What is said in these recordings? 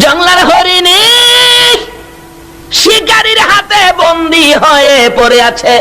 জংলার হরিণী, শিকারীর হাতে বন্দি হয়ে পড়ে আছে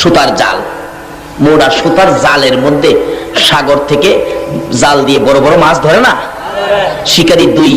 সুতার জাল। মোড়া সুতার জালের মধ্যে সাগর থেকে জাল দিয়ে বড় বড় মাছ ধরে না? শিকারী দুই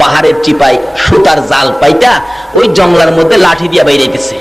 পাহাড়ের চিপায় সুতার জাল পাইতা ওই জঙ্গলার মধ্যে লাঠি দিয়া বাইরেতেছে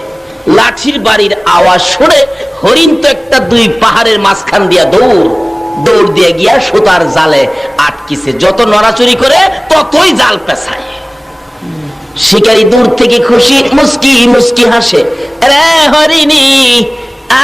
লাঠির বাড়ির আওয়াজ শুনে হরিণ তো একটা দুই পাহাড়ের মাঝখান দিয়া দৌড়। দৌড় দিয়ে গিয়া সুতার জালে আটকিছে। যত নড়াচুরি করে, ততই জাল পেছায়। শিকারী দূর থেকে খুশি, মুস্কি মুস্কি হাসে। রে হরিণী,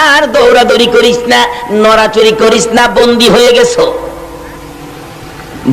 আর দৌড়াদৌড়ি করিস না নড়াচুরি করিস না, বন্দি হয়ে গেছো।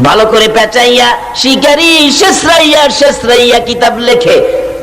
ভালো করে পেঁচাইয়া শিকারি শেষরাইয়া শেষরাইয়া কিতাব লেখে।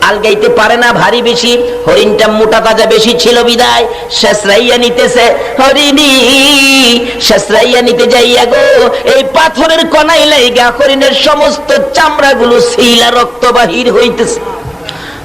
আলগাইতে পারে না ভারী বেশি। হরিণটা মোটা তাজা বেশি ছিল বিদায়। শেষরাইয়া নিতেছে, হরিণী, শেষরাইয়া নিতে যাইয়া গো। এই পাথরের কনাই লাইগা হরিণের সমস্ত চামড়াগুলো শিলা রক্ত বাহির হইতেছে।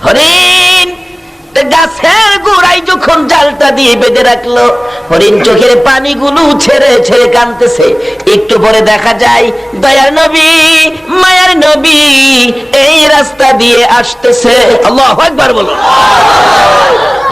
হরিণ গাছের গোড়ায় যখন জালটা দিয়ে বেঁধে রাখল, হরিণ চোখের পানিগুলো ছেড়ে ছেড়ে কানতেছে একটু পরে দেখা যায়, দয়ার নবী, মায়ার নবী এই রাস্তা দিয়ে আসতেছে। আল্লাহ একবার বলো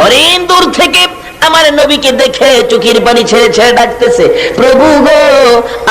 হরিণ দূর থেকে আমার নবীকে দেখে চোখের পানি ছেড়ে ছেড়ে ডাকতেছে, প্রভু গো,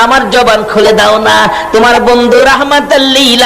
আমার জবান খুলে দাও না। তোমার বন্ধু রাহমাত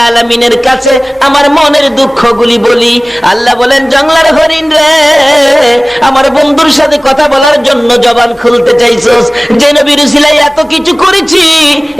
আলামিনের কাছে আমার মনের দুঃখগুলি বলি। আল্লাহ বলেন, জংলার হরিণ রে, আমার বন্ধুর সাথে কথা বলার জন্য জবান খুলতে চাইছস। যে নবীর সিলাই এত কিছু করেছি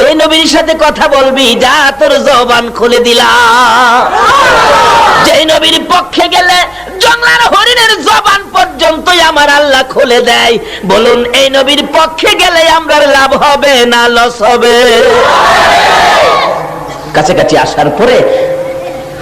এই নবীর সাথে কথা বলবি, যা তোর জবান খুলে দিলাম যে নবীর পক্ষে গেলে জংলার হরিণের জবান পর্যন্তই আমার আল্লাহ খুলে দেয়। বলুন, এই নবীর পক্ষে গেলে আমরা লাভ হবে না লস হবে? কাছাকাছি আসার পরে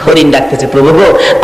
হরিণ ডাকতেছে, প্রভু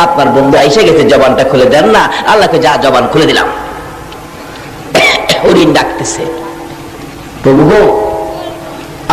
আপনার বন্ধু এসে গেছে, জবানটা খুলে দেন না, আল্লাহকে যা জবান খুলে দিলাম। হরিণ ডাকতেছে, প্রভু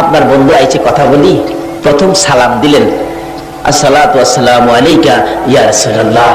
আপনার বন্ধু আইছে কথা বলি। প্রথম সালাম দিলেন আসসালামু আলাইকা ইয়া রাসূলুল্লাহ।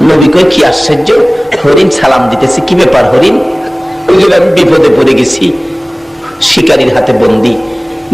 নবী কই কি আশ্চর্য? হরিণ সালাম দিতেছে, কি ব্যাপার হরিণ? হুজুর আমি বিপদে পড়ে গেছি, শিকারীর হাতে বন্দি।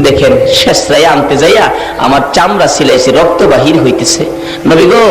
দেখেন শেষরাই আনতে যাইয়া আমার চামড়া সিলাইছে, রক্ত বাহির হইতেছে। নবী গো,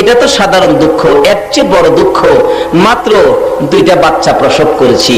এটা তো সাধারণ দুঃখ, এর চেয়ে বড় দুঃখ। মাত্র দুইটা বাচ্চা প্রসব করেছি।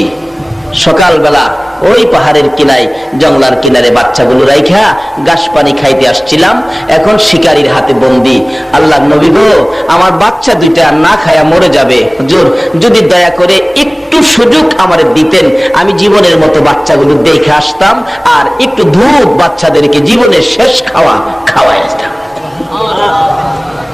সকালবেলা ওই পাহাড়ের কিনায়, জঙ্গলার কিনারে বাচ্চাগুলো রাইখা ঘাস পানি খাইতে আসছিলাম। এখন শিকারীর হাতে বন্দি। আল্লাহ নবী গো, আমার বাচ্চা দুইটা না খায়া মরে যাবে। হুজুর, যদি দয়া করে একটু সুযোগ আমার দিতেন, আমি জীবনের মতো বাচ্চাগুলো দেখে আসতাম আর একটু দুধ বাচ্চাদেরকে জীবনের শেষ খাওয়া খাওয়াই আসতাম।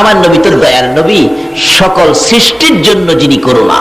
আমার নবী তোর দয়ার নবী, সকল সৃষ্টির জন্য যিনি করুণা।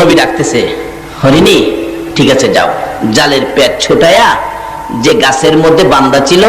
নবী ডাকতেছে, হরিণী, ঠিক আছে, যাও। জালের পেট ছোটায়া যে গাছের মধ্যে বান্দা ছিল,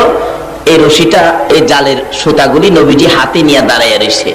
এই রশিটা, এই জালের সুতাগুলি নবীজি হাতে নিয়ে দাঁড়াইয়া রয়েছে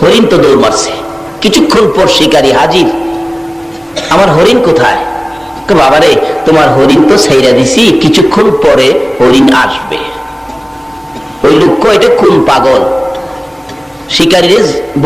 হরিণ তো দৌড় মারছে। কিছুক্ষণ পর শিকারী হাজির, আমার হরিণ কোথায়? তো বাবারে, তোমার হরিণ তো সাইরা দিছি, কিছুক্ষণ পরে হরিণ আসবে। ওই লোক এটা কোন পাগল? শিকারী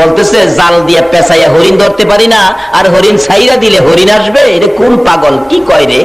বলতেছে, জাল দিয়া পেঁচাইয়া হরিণ ধরতে পারি না, আর হরিণ ছাইরা দিলে হরিণ আসবে? এটা কোন পাগল? কি কয় রে?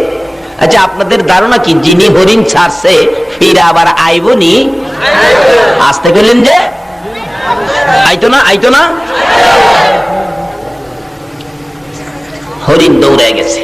আচ্ছা আপনাদের ধারণা কি? যিনি হরিণ ছাড়ছে, ফিরে আবার আইবনি আসতে পেলেন যে, আইতো না আইতো না। হরিণ দৌড়ে গেছে।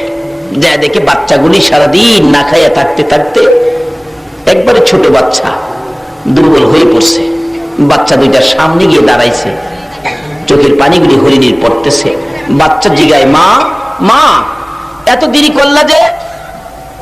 যা দেখে বাচ্চাগুলি সারাদিন না খাইয়া থাকতে থাকতে একবারে ছোট বাচ্চা দুর্বল হয়ে পড়ছে। বাচ্চা দুইটার সামনে গিয়ে দাঁড়াইছে। চোখের পানিগুলি হরিণীর পড়তেছে। বাচ্চা জিগায়, মা মা, এত দেরি করলা যে?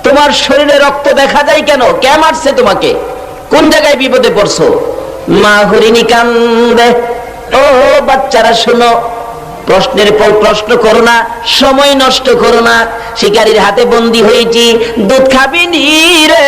তোমার শরীরে রক্ত দেখা যায় কেন? কে মারছে তোমাকে? কোন জায়গায় বিপদে পড়ছো? মা হরিণী কান্দে, ও বাচ্চারা, শোনো প্রশ্নের পর প্রশ্ন করো না সময় নষ্ট করো না শিকারীর হাতে বন্দি হয়েছি, দুধ খাবি নি রে।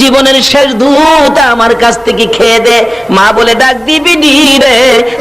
জীবনের শেষ দুধ আমার কাছ থেকে খেয়ে দে, মা বলে ডাক দিবি নি রে।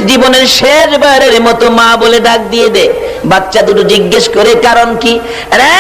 জীবনের শেষ বারের মতো মা বলে ডাক দিয়ে দে। বাচ্চা দুটো জিজ্ঞেস করে কারণ কি? রে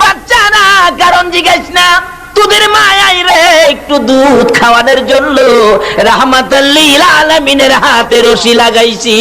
বাচ্চা না, কারণ জিজ্ঞেস না। তোদের মায়াই রে, একটু দুধ খাওয়ানোর জন্য রাহমাতাল্লিল আলামিনের হাতে রশি লাগাইছি।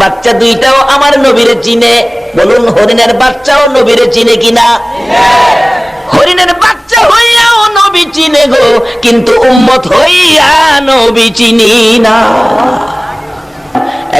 বাচ্চা দুইটাও আমার নবীরে চিনে। বলুন, হরিণের বাচ্চাও নবীরে চিনে কিনা? হরিণের বাচ্চা হইয়াও নবী চিনে গো, কিন্তু উম্মত হইয়া নবী চিনি না।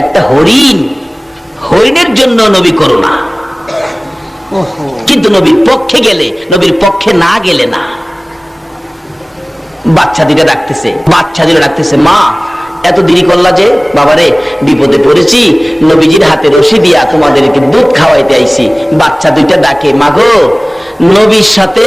একটা হরিণ, হরিণের জন্য নবী করোনা কিন্তু নবীর পক্ষে গেলে নবীর পক্ষে না গেলে না। বাচ্চা দিটা ডাকতেছে বাচ্চা দিটা ডাকতেছে মা এত দেরি করলা যে বাবারে বিপদে পড়েছি নবীজির হাতে রশি দিয়া তোমাদেরকে দুধ খাওয়াইতে আইছি। বাচ্চা দুইটা ডাকে মাগো নবীর সাথে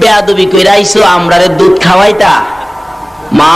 বেয়াদবি কইরা আইছো আমরারে দুধ খাওয়াইতা? মা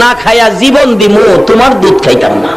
না খাইয়া জীবন দিমু তোমার দুধ খাইতাম না।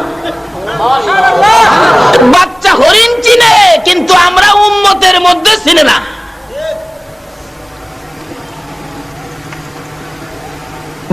বাচ্চা হরিণ চিনে, কিন্তু আমরা উম্মতের মধ্যে চিনে না।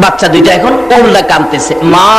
বাচ্চা দুইটা এখন উল্টা কামতেছে। মা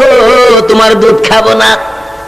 গো, তোমার দুধ খাব না।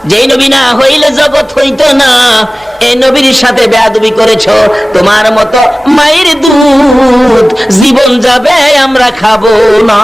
যেই নবী না হইলে জগৎ হইতো না। এই নবীর সাথে বেয়াদবি করেছ, তোমার মতো মায়ের দুধ জীবন যাবে, আমরা খাব না।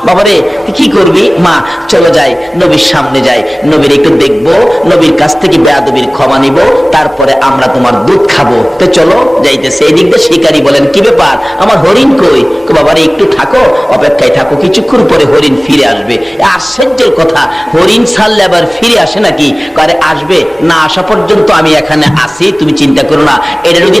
বাবারে কি করবি? মা, চলো যাই, নবীর সামনে যাই। নবীর একটু দেখব, নবীর কাছ থেকে বেয়াদবির ক্ষমা নিব, তারপরে আমরা তোমার দুধ খাব। তো চলো, যাইতেছে। এই দিক দিয়ে শিকারী বলেন, কি ব্যাপার? আমার হরিণ কই? বাবারে, একটু থাকো, অপেক্ষায় থাকো, কিছুক্ষণ পরে হরিণ ফিরে আসবে। আশ্চর্যের কথা, হরিণ ছাড়লে আবার ফিরে আসে নাকি? করে আসবে। না আসা পর্যন্ত আমি এখানে আসি তুমি চিন্তা করো না। এটা যদি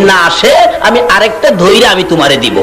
না আসে, আমি আরেকটা ধৈর্য আমি তোমারে দিব।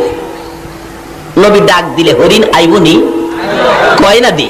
নবী ডাক দিলে, হরিণ আইবনি কয় না দি?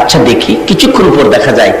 আচ্ছা দেখি, কিছুক্ষণ পর দেখা যায়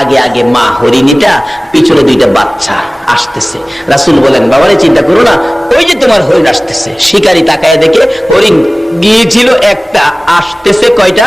আগে আগে মা হরিণীটা, পিছনে দুইটা বাচ্চা আসতেছে। রাসুল বলেন, বাবারে, চিন্তা করো না, ওই যে তোমার হরিণ আসতেছে। শিকারি তাকায় দেখে হরিণ গিয়েছিল একটা, আসতেছে কয়টা?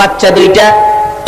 বাচ্চা দুইটা।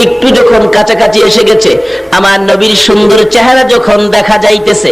একটু যখন কাছাকাছি এসে গেছে, আমার নবীর সুন্দর চেহারা যখন দেখা যাইতেছে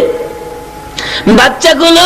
বাচ্চাগুলো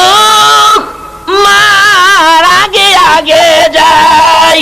মার আগে আগে যাই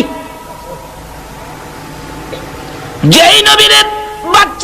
যেই নবীর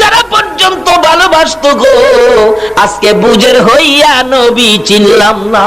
বাচ্চারা পর্যন্ত ভালোবাসত গো, আজকে বুঝের হইয়া নবী চিনলাম না।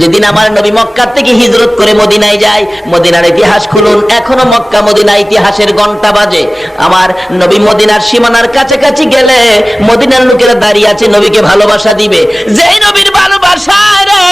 যেদিন আমার নবী মক্কা থেকে হিজরত করে মদিনায় যায়, মদিনার ইতিহাস খুলুন। এখনও মক্কা মদিনা ইতিহাসের ঘণ্টা বাজে। আমার নবী মদিনার সীমানার কাছাকাছি গেলে মদিনার লোকেরা দাঁড়িয়ে আছে, নবীকে ভালোবাসা দিবে। যেই নবীর ভালোবাসা রে,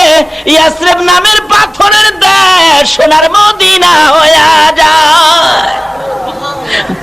ইয়াসরেব নামের পাথরের দেশ সোনার মদিনা হইয়া যায়।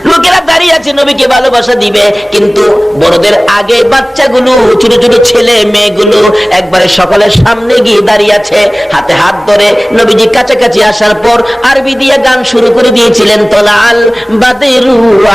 লোকেরা দাঁড়িয়ে আছে, নবীকে ভালোবাসা দিবে। কিন্তু বড়দের আগে বাচ্চাগুলো, ছোট ছোট ছেলে মেয়েগুলো একবারে সকালের সামনে গিয়ে দাঁড়িয়ে আছে। হাতে হাত ধরে নবীজি কাছাকাছি আসার পর আরবি দিয়ে গান শুরু করে দিয়েছিলেন, তোলাল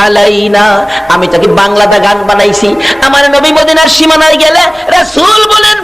আলাইনা। আমি তাকে বাংলাতে গান বানাইছি। আমার নবী মদিনার সীমানায় গেলে রাসূল বলেন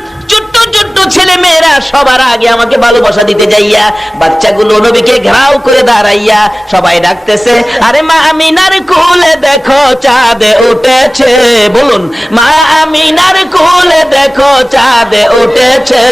ছোট্ট ছেলে মেয়েরা সবার আগে আমাকে ভালোবাসা দিতে যাইয়া, বাচ্চাগুলো নবীকে ঘেরাও করে দাঁড়াইয়া সবাই ডাকতেছে, আরে মা আমিনার কুলে দেখো চাঁদে উঠেছে। বলুন, মা আমিনার কুলে দেখো চাঁদে উঠেছে।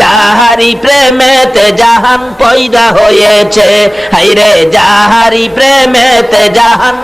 যাহারি প্রেমেতে জাহান পয়দা হয়েছে। হাইরে যাহারি প্রেমেতে জাহান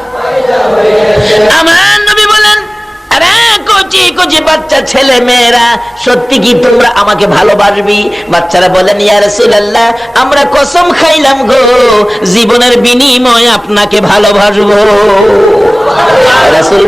আমার কচি কচি বাচ্চা ছেলে মেয়েরা, সত্যি কি তোমরা আমাকে ভালোবাসবি? বাচ্চারা বলেন আমরা কসম খাইলাম গো, জীবনের বিনিময় আপনাকে ভালোবাসবো।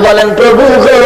বলেন, প্রভু গো,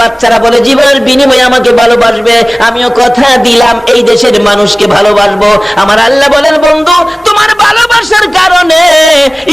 বাচ্চারা বলে, জীবনের বিনিময়ে আমাকে ভালোবাসবে, আমিও কথা দিলাম, এই দেশের মানুষকে ভালোবাসবো। আমার আল্লাহ বলেন, বন্ধু, তোমার ভালোবাসার কারণে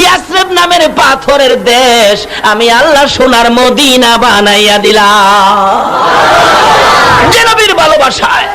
ইয়াসরিব নামের পাথরের দেশ আমি আল্লাহ সোনার মদিনা বানাইয়া দিলাম। যে নবীর ভালোবাসায়।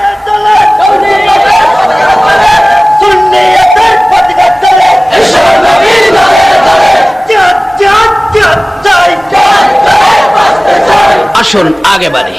আসুন, আগে বাড়ি।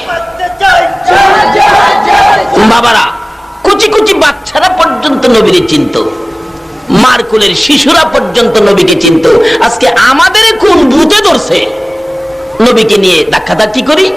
বাবারা, কুচি কুচি বাচ্চারা পর্যন্ত নবীরে চিনত। মারকুলের শিশুরা পর্যন্ত নবীকে চিনত। আজকে আমাদের কোন ভূতে ধরছে। নবীকে নিয়ে ধাক্কাধাক্কি করি।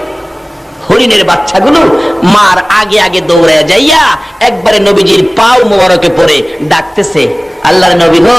হরিণের বাচ্চাগুলো মার আগে আগে দৌড়ায় যাইয়া একবারে নবীজির পাও মোবারকে পড়ে ডাকতেছে। আল্লাহর নবী গো,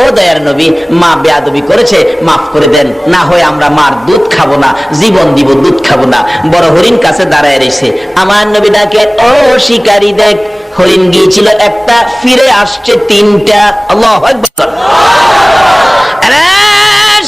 ও দয়ার নবী, মা বেয়াদবি করেছে, মাফ করে দেন। না হয় আমরা মার দুধ খাব না, জীবন দিব, দুধ খাব না। বড় হরিণ কাছে দাঁড়ায় রয়েছে আমার নবী ডাকে, ও শিকারী দেখ হরিণ গিয়েছিল একটা, ফিরে আসছে তিনটা। আল্লাহ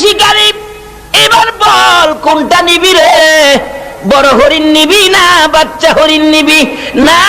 শিকারি, এবার বল, কোনটা নিবি রে? বড় হরিণ নিবি না, বাচ্চা হরিণ নিবি? না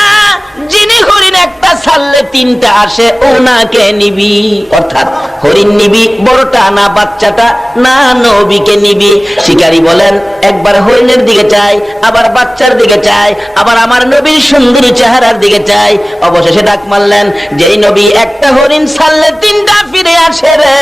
যিনি হরিণ একটা ছাড়লে তিনটা আসে, ওনাকে নিবি। অর্থাৎ হরিণ নিবি, বড়টা না, বাচ্চাটা না, নবীকে নিবি। শিকারী বলেন, একবার হরিণের দিকে চাই, আবার বাচ্চার দিকে চাই, আবার আমার নবীর সুন্দর চেহারার দিকে চাই। অবশেষে ডাক মারলেন, যেই নবী, একটা হরিণ ছাড়লে তিনটা ফিরে আসে রে।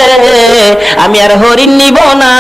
আমি আর হরিণ নিব না,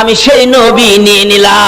আমি সেই নবী নিয়ে নিলাম।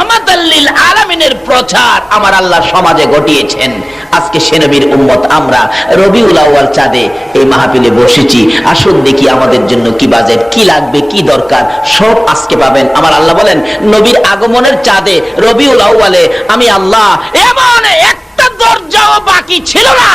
রাহমাতাল্লিল আলামিনের প্রচার আমার আল্লাহ সমাজে ঘটিয়েছেন। আজকে সেনবীর উম্মত আমরা রবিউল আউয়াল চাঁদে এই মাহফিলে বসেছি। আসুন দেখি আমাদের জন্য কি বাজেট, কি লাগবে, কি দরকার, সব আজকে পাবেন। আমার আল্লাহ বলেন, নবীর আগমনের চাঁদে, রবিউল আউয়ালে আমি আল্লাহ এমন একটা দরজাও বাকি ছিল না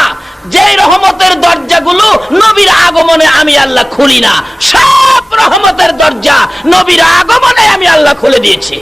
যে রহমতের দরজাগুলো নবীর আগমনে আমি আল্লাহ খুলি না। সব রহমতের দরজা নবীর আগমনে আমি আল্লাহ খুলে দিয়েছি।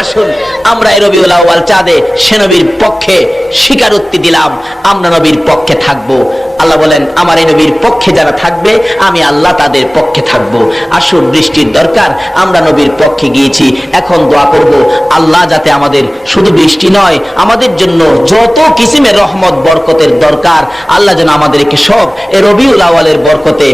আসুন আমরা এ রবিউল চাঁদে সে নবীর পক্ষে স্বীকারোক্তি দিলাম আমরা নবীর পক্ষে থাকব। আল্লাহ বলেন, আমার এই নবীর পক্ষে যারা থাকবে, আমি আল্লাহ তাদের পক্ষে থাকব। আসুন, বৃষ্টির দরকার, আমরা নবীর পক্ষে গিয়েছি। এখন দোয়া করব, আল্লাহ যাতে আমাদের শুধু বৃষ্টি নয়, আমাদের জন্য যত কিসিমের রহমত, বরকতের দরকার, আল্লাহ যেন আমাদেরকে সব, এ রবিউল আওয়ালের বরকতে,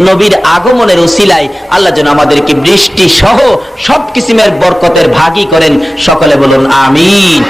নবীর আগমনের উসিলায় আল্লাহ যেন আমাদেরকে বৃষ্টি সহ সব কিসিমের বরকতের ভাগী করেন। সকলে বলুন, আমিন।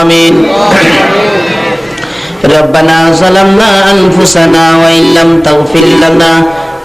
আমিন। ربنا ظلمنا أنفسنا وإن لم تغفر لنا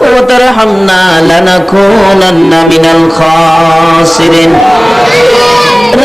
وترحمنا لنكونن من الخاسرين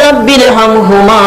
رب ارحمهما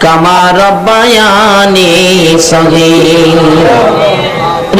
كما ربياني صغيرا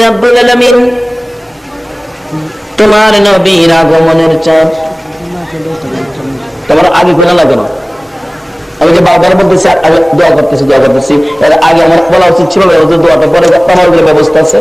رب العالمين তোমার নবীর আগমনের চাঁদ তোমার আগে কোনা লাগে না বারবার দোয়া করতেছি দোয়া করতেছি। এর আগে আমার বলা উচিত ছিল দোয়াটা, পরে তোমার ব্যবস্থা আছে।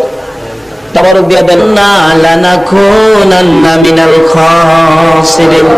তোমার দিয়ে দেন, না লানাকুনান্না মিনাল খাসিরিন।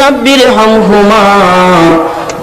রাব্বির হামহুমা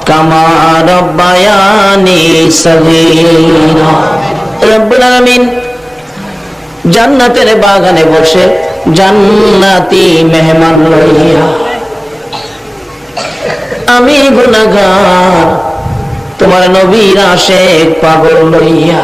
কামা রাব্বায়ানি সাগীরা। রব্বুল আলামিন জান্নাতের বাগানে বসে জান্নাতি মেহমান লইয়া আমি গুনাগার তোমার নবীর আশেক পাগল লইয়া।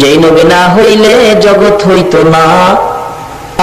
যেই নবী না হইলে জগৎ হইত না,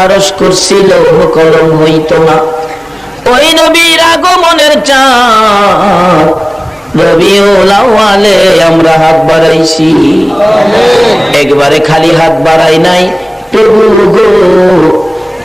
আরস করছিল কলম হইত না। ওই নবীর আগমনের চাঁদ আমরা হাত বাড়াইছি। একবারে খালি হাত বাড়াই নাই, প্রভু গো,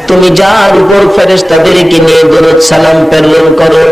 তুমি যার উপর ফেরেশতাদেরকে নিয়ে দরুদ সালাম প্রেরণ করো।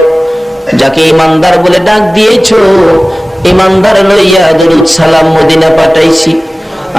যাকে ইমানদার বলে ডাক দিয়েছ, ইমানদার লইয়া দরুদ সালাম মদিনা পাঠাইছি।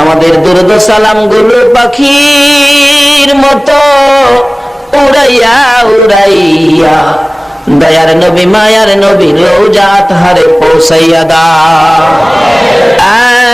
আমাদের দরুদ সালামগুলো পাখির মতো উড়াইয়া উড়াইয়া, দয়ার নবী, মায়ার নবী রোজাত হারে পৌঁছাইয়া দা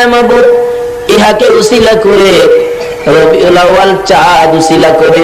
আমবুত ইহাকে উসিলা করে, রবিউল আউয়াল চাঁদ উসিলা করে,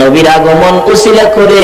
নবীর আগমন উসিলা করে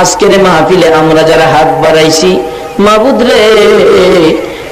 আজকের মাহফিলে আমরা যারা হাত বাড়াইছি, মাবুদ রে,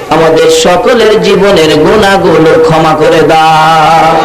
আমাদের সকলের জীবনের গুণাগুলো ক্ষমা করে দাও।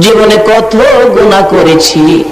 জীবনে কত গুণা করেছি।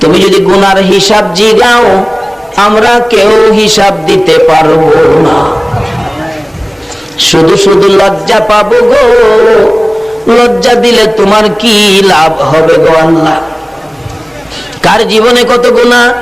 তুমি যদি গুনার হিসাব জিগাও, আমরা কেউ হিসাব দিতে পারব না। শুধু শুধু লজ্জা পাবো গো। লজ্জা দিলে তোমার কি লাভ হবে গো আল্লাহ? কার জীবনে কত গুণা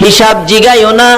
হিসাব জিগাইও না।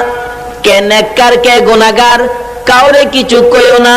কে নেককার, কে গুনাগার কাউরে কিছু কইও না।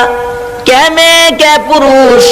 কে মেয়ে, কে পুরুষ,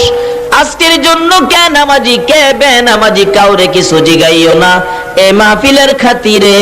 আজকের জন্য কে নামাজি, কে বে নামাজি কাউরে কিছু জিগাইও না। এ মাহফিলের খাতিরে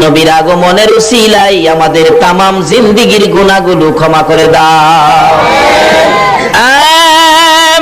নবীর আগমনের উসিলাই আমাদের তামাম জিন্দিগির গুণাগুলো ক্ষমা করে দাও।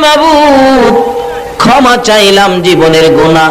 মাবুদ ক্ষমা চাইলাম জীবনের গুণা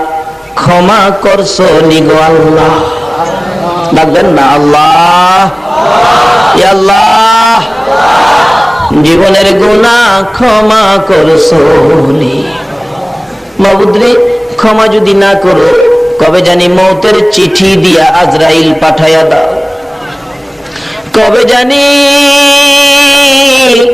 ক্ষমা করছ নিগো আল্লাহ। ডাকবেন না, আল্লাহ আল্লাহ, জীবনের গুণা ক্ষমা করছ মাবুদ্রি ক্ষমা যদি না করো, কবে জানি মৌতের চিঠি দিয়া আজরাইল পাঠাইয়া দাও। কবে জানি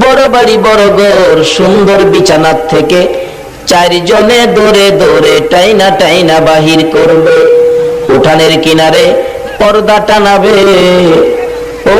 বড় বাড়ি, বড় ঘর, সুন্দর বিছানার থেকে চারজনে দৌড়ে দৌড়ে টাইনা টাইনা বাহির করবে। উঠানের কিনারে পর্দা টানাবে। ও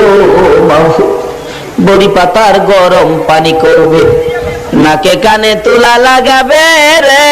বড়ি পাতার গরম পানি করবে। নাকে কানে তুলা লাগাবে রে,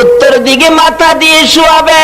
উত্তর দিকে মাথা দিয়ে শোয়াবে।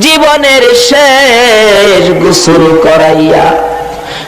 জীবনের শেষ গোসল করাইয়া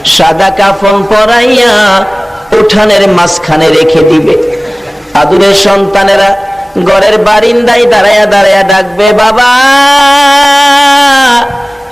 সাদা কাফন পরাইয়া উঠানের মাঝখানে রেখে দিবে। আদুরের সন্তানেরা ঘরের বারিন্দাই দাঁড়ায়া দাঁড়ায়া ডাকবে, বাবা,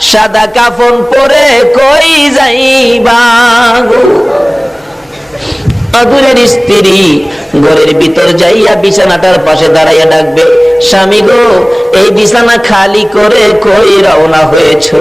সাদা কাফন পরে কই যাইবা আদুরের স্ত্রী ঘরের ভিতর যাইয়া বিছানাটার পাশে দাঁড়াইয়া ডাকবে স্বামী গো এই বিছানা খালি করে কই রওনা হয়েছ?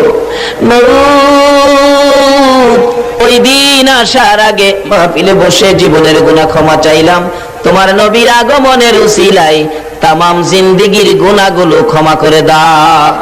ওই দিন আসার আগে মাহফিলে বসে জীবনের গুণা ক্ষমা চাইলাম। তোমার নবীর আগমনের উসিলাই তামাম জিন্দিগির গুণাগুলো ক্ষমা করে দাও।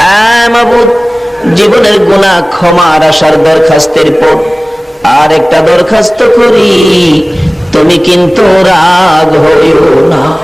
আহ, জীবনের গুণা ক্ষমার আসার দরখাস্তের পর আর একটা দরখাস্ত করি। তুমি কিন্তু রাগ হইও না।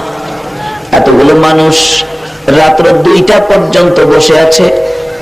এতগুলো মানুষ রাত্র দুইটা পর্যন্ত বসে আছে।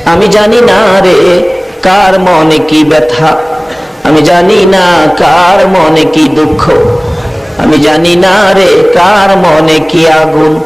আমি জানি না রে, কার মনে কি ব্যথা। আমি জানি না কার মনে কি দুঃখ। আমি জানি না রে, কার মনে কি আগুন।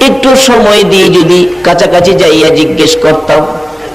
একটু সময় দিয়ে যদি কাছাকাছি যাইয়া জিজ্ঞেস করতাম।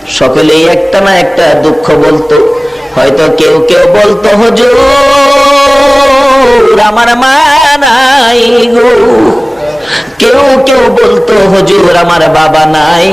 সকলেই একটা না একটা দুঃখ বলতো। হয়তো কেউ কেউ বলতো, হজুর, আমার মা নাই গো। কেউ কেউ বলতো, হজুর, আমার বাবা নাই।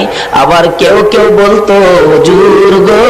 আবার কেউ কেউ বলতো, হজুর গো,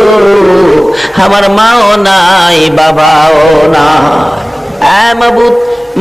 আমার মাও নাই, বাবাও না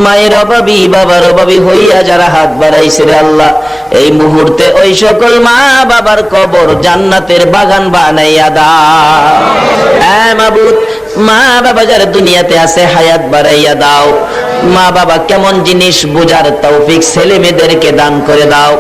মায়ের অভাবী, বাবার অভাবী হইয়া যারা হাত বাড়াইছে রে আল্লাহ, এই মুহূর্তে ওই সকল মা বাবার কবর জান্নাতের বাগান বানাইয়া দাও। হ্যাঁ মা বাবা যারা দুনিয়াতে আছে, হায়াত বাড়াইয়া দাও। মা বাবা কেমন জিনিস বোঝার তৌফিক ছেলে মেয়েদেরকে দান করে দাও।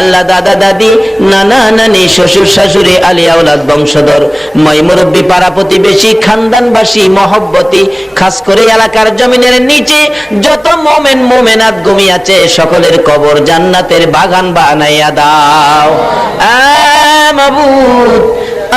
আল্লাহ দাদা দাদি, নানা নানি, শ্বশুর শাশুড়ি আলিয়া আউলাদ বংশধর। মই মুরব্বী, পাড়া প্রতিবেশী, খানদানবাসী, মহব্বতী, খাস করে এলাকার জমিনের নিচে যত মোমেন, মোমেনাত ঘুমিয়াছে সকলের কবর জান্নাতের বাগান বানাইয়া দাও।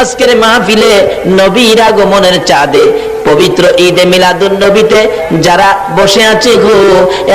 আজকের মাহফিলে নবীর আগমনের চাঁদে পবিত্র ঈদে মিলাদুন নবীতে যারা বসে আছে গো,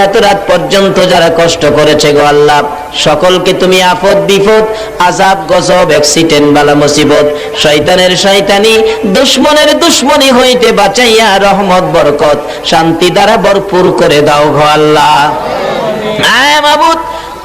এত রাত পর্যন্ত যারা কষ্ট করেছে গো আল্লাহ, সকলকে তুমি আফত বিপদ আজাব, গজব, অ্যাক্সিডেন্ট, বালা মুসিবত, শয়তানের শয়তানি, দুশ্মনের দুশ্মনী হইতে বাঁচাইয়া রহমত, বরকত, শান্তি দ্বারা ভরপুর করে দাও গো আল্লাহ।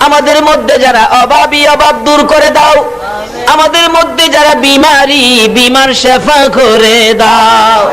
আমাদের মধ্যে যারা অভাবী অভাব দূর করে দাও আমাদের মধ্যে যারা বিমারি বিমার শেফা করে দাও।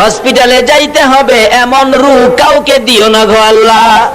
হসপিটালে যাইতে হবে, এমন রু কাউকে দিও না গো আল্লাহ।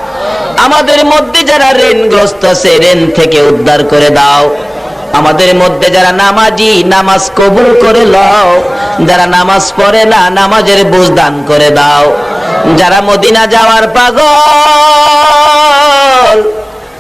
আমাদের মধ্যে যারা ঋণগ্রস্ত আছে, ঋণ থেকে উদ্ধার করে দাও। আমাদের মধ্যে যারা নামাজি, নামাজ কবুল করে লও। যারা নামাজ পড়ে না, নামাজের বুঝ দান করে দাও। যারা মদিনা যাওয়ার পাগল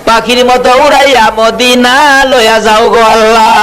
পাখির মতো উড়াইয়া মদিনা লইয়া যাও গো আল্লাহ।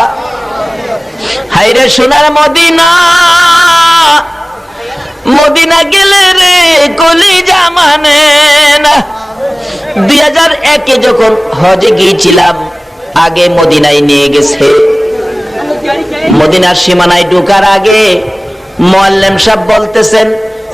হাইরে সোনার মদিনা মদিনা গেলে রে কলি জামানে না। দুই হাজার একে যখন হজে গিয়েছিলাম, আগে মদিনায় নিয়ে গেছে। মদিনার সীমানায় ঢোকার আগে মোয়াল্লেম সাহেব বলতেছেন,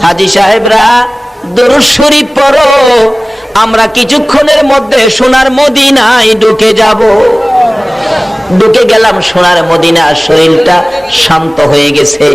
হাজি সাহেবরা, দরুদ শরীফ পড়ো। আমরা কিছুক্ষণের মধ্যে সোনার মদিনায় ঢুকে যাব। ঢুকে গেলাম, সোনার মদিনা শরীরটা শান্ত হয়ে গেছে।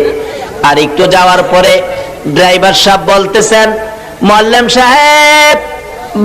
আর একটু যাওয়ার পরে ড্রাইভার সাহেব বলতেছেন, মোয়াল্লেম সাহেব,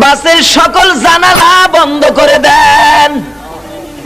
বাসের সকল জানালা বন্ধ করে দেন।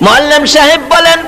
মোয়াল্লেম সাহেব বলেন,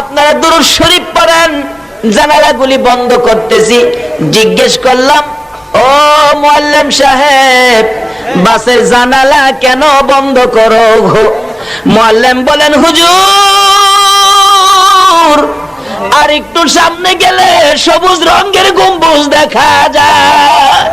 আপনারা দুরুদ শরীফ পড়েন, জানালাগুলি বন্ধ করতেছি। জিজ্ঞেস করলাম, ও মোয়াল্লেম সাহেব বাসের জানালা কেন বন্ধ করো মোয়াল্লেম বলেন, হুজুর, আর একটু সামনে গেলে সবুজ রঙের গম্বুজ দেখা যায়।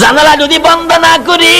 জানালা যদি বন্ধ না করি,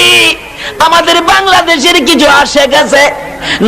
আমাদের বাংলাদেশের কিছু আসে গেছে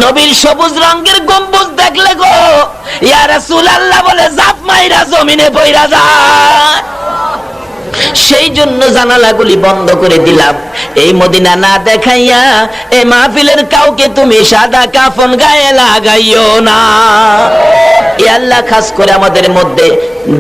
নবীর সবুজ রঙের গম্বুজ দেখলে গো, ইয়া রাসূলুল্লাহ বলে, জাপ মাইরা জমিনে পইরা যায়। সেই জন্য জানালাগুলি বন্ধ করে দিলাম। এই মদিনা না দেখাইয়া এ মাহফিলের কাউকে তুমি সাদা কাফন গায়ে লাগাইও না। এ আল্লাহ খাস করে আমাদের মধ্যে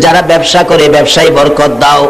যারা ব্যবসা করে, ব্যবসায় বরকত দাও।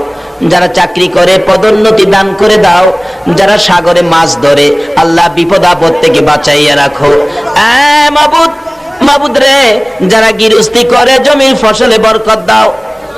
যারা চাকরি করে, পদোন্নতি দান করে দাও। যারা সাগরে মাছ ধরে, আল্লাহ বিপদ আপদ থেকে বাঁচাইয়া রাখো। মাবুদ মাবুদ রে, যারা গিরস্তি করে, জমির ফসলে বরকত দাও।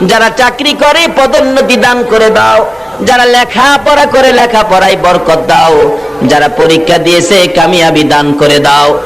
যারা চাকরি করে, পদোন্নতি দান করে দাও। যারা লেখাপড়া করে, লেখাপড়ায় বরকত দাও। যারা পরীক্ষা দিয়েছে, কামিয়াবি দান করে দাও।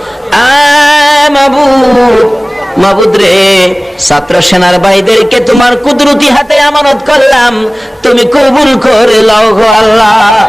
মাবুদ রে, ছাত্র সেনার ভাইদেরকে তোমার কুদরতি হাতে আমানত করলাম। তুমি কবুল করে লও আল্লাহ।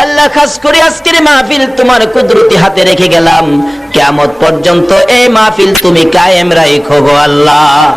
আল্লাহ, খাস করে আজকের মাহফিল তোমার কুদরতি হাতে রেখে গেলাম। কিয়ামত পর্যন্ত এই মাহফিল তুমি কায়েম রাখো গো আল্লাহ।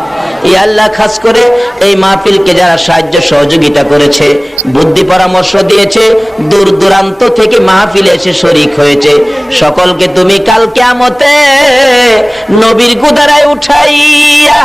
ইয়া আল্লাহ খাস করে এই মাহফিলকে যারা সাহায্য সহযোগিতা করেছে, বুদ্ধি পরামর্শ দিয়েছে, দূর দূরান্ত থেকে মাহফিলে এসে শরিক হয়েছে। সকলকে তুমি কাল কিয়ামতে নবীর গুদারায় উঠাইয়া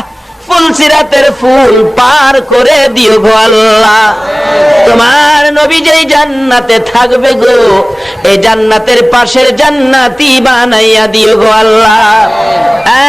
ফুল সিরাতের ফুল পার করে দিও গো আল্লাহ। তোমার নবী যেই জান্নাতে থাকবে গো এই জান্নাতের পাশের জান্নাতি বানাইয়া দিও গো আল্লাহ। এ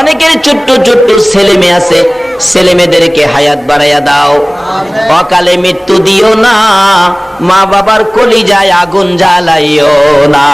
অনেকের ছোট্ট ছোট্ট ছেলে মেয়ে আছে, ছেলে মেয়েদেরকে হায়াত বাড়াইয়া দাও। অকালে মৃত্যু দিও না, মা বাবার কলি যায় আগুন জ্বালাইও না।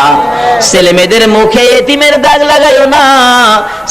ছেলে মেয়েদের মুখে এতিমের দাগ লাগাইও না,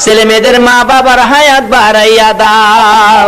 ছেলে মেয়েদের মা বাবার হায়াত বাড়াইয়া দাও।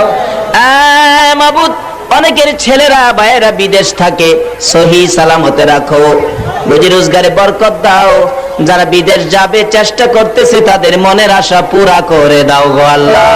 মাবুদ, অনেকের ছেলেরা, ভাইয়েরা বিদেশ থাকে, সহি সালামতে রাখো, রুজি রোজগারে বরকত দাও। যারা বিদেশ যাবে, চেষ্টা করতেছে তাদের মনের আশা পুরা করে দাও গো আল্লাহ।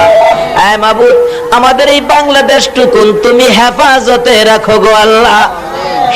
আমাদের এই বাংলাদেশ টুকুন তুমি হেফাজতে রাখো গো আল্লাহ।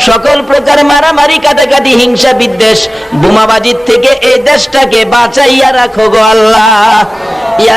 সকল প্রকার মারামারি, কাটাকাটি, হিংসা, বিদ্বেষ, বোমাবাজির থেকে এই দেশটাকে বাঁচাইয়া রাখো গো আল্লাহ।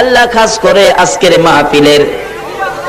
আল্লাহ, খাস করে আজকের মাহফিলের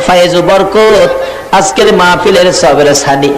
ফায়েজু বরকত, আজকের মাহফিলের সবের সানি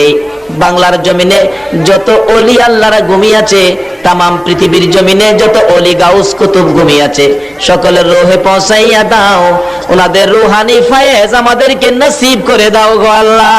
এই বাংলার জমিনে যত অলি আল্লাহরা ঘুমিয়েছে তামাম পৃথিবীর জমিনে যত অলি গাউস কুতুব ঘুমিয়েছে সকলের রোহে পৌঁছাইয়া দাও। ওনাদের রুহানি ফায়েজ আমাদেরকে নসিব করে দাও গো আল্লাহ।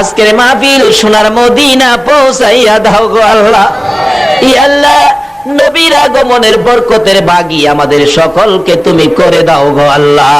আজকের মাহফিল সোনার মদিনা পৌঁছাইয়া দাও গো আল্লাহ। ই আল্লাহ, নবীর আগমনের বরকতের বাগি আমাদের সকলকে তুমি করে দাও গো আল্লাহ।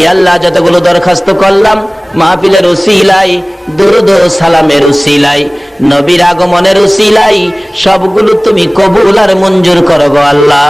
ই আল্লাহ, যতগুলো দরখাস্ত করলাম মাহফিলের উসিলাই দুরুদ সালামের উসিলাই নবীর আগমনের উসিলাই সবগুলো তুমি কবুল আর মঞ্জুর করো গো আল্লাহ।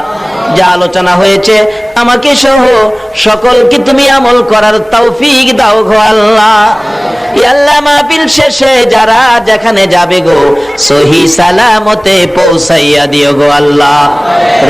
যা আলোচনা হয়েছে আমাকে সহ সকলকে তুমি আমল করার তৌফিক দাও গো আল্লাহ। আল্লাহ, মাহফিল শেষে যারা যেখানে যাবে গো, সহি সালামতে পৌঁছাইয়া দিও গো আল্লাহ।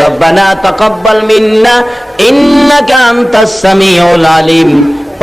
রব্বানা তাকাব্বাল মিন্না, ইন্নাকা আনতাস সামিউল আলিম।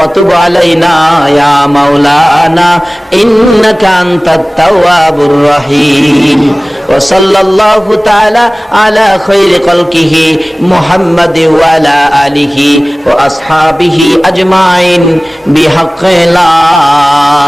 وتب علينا يا مولانا إنك أنت التواب الرحيم وصلى الله تعالى على خير خلقه محمد وعلى آله وأصحابه أجمعين بحق لا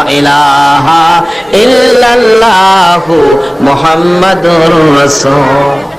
إله إلا الله محمد رسول